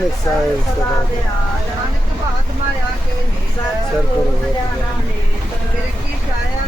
ਨਾਨਕ ਸਾਹਿਬ ਸਦਾ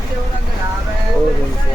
ਸਿਉ ਰੰਗ ਲਾਵੇ ਉਹ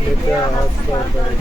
ਮਿਥਿਆ ਹਸਤਾ ਪਰ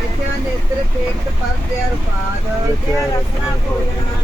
ਵਿਦਿਆ ਨੇਤਰ ਪੇਟ ਪਰ ਤੇ ਅਰਪਾਦ ਵਿਚਾ ਰਸਨਾ ਕੋਈ ਨਾ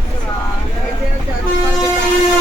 ਵਿਦਿਆ ਜਨ ਪਰ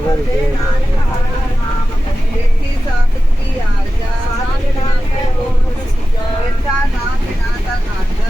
ਭਈ ਸਬਰ ਦੇ ਦੇਖੀ ਸਾਖਤ ਕੀ ਆਰਜਾ ਸਾਧਨਾ ਕੇ ਓਮ ਸਿਜਾ ਵਿਦਿਆ ਨਾਮ ਬਿਨਾ ਦਾ ਨੰਦ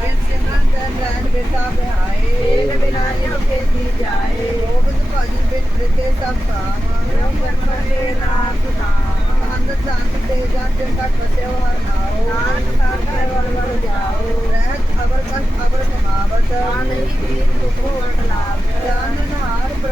ਵਿਦ ਸਿਮਰਨ ਦਨ ਰਹਿਣ ਬੇਤਾ ਬਿਹਾਏ ਏਕ ਬਿਨਾ ਨਿਉ ਕੇ ਦੀ ਜਾਏ ਗੋਬਿੰਦ ਭਜਨ ਬਿਨ ਪ੍ਰਿਤੇ ਸਭ ਕਾਮ ਰਮ ਕਰਮ ਦੇ ਨਾਮ ਨਾਮ ਅੰਦ ਸੰਤ ਤੇ ਜਨ ਜਨ ਤੱਕ ਵਸਿਓ ਹਰ ਨਾਉ ਨਾਨਕ ਸਾਖੇ ਵਰ ਵਰ ਜਾਓ ਰਹਿਤ ਅਵਰ ਕਸ਼ ਅਵਰ ਕਮਾਵਤ ਨਹੀਂ ਪੀਰ ਦੁਖੋ ਵਟ ਲਾਭ ਜਾਨ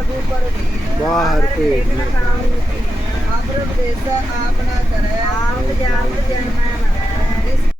ਹਾਰ ਪ੍ਰਭੂ ਪਰ ਦੀਨ ਬਾਹਰ ਭੇਟ ਨ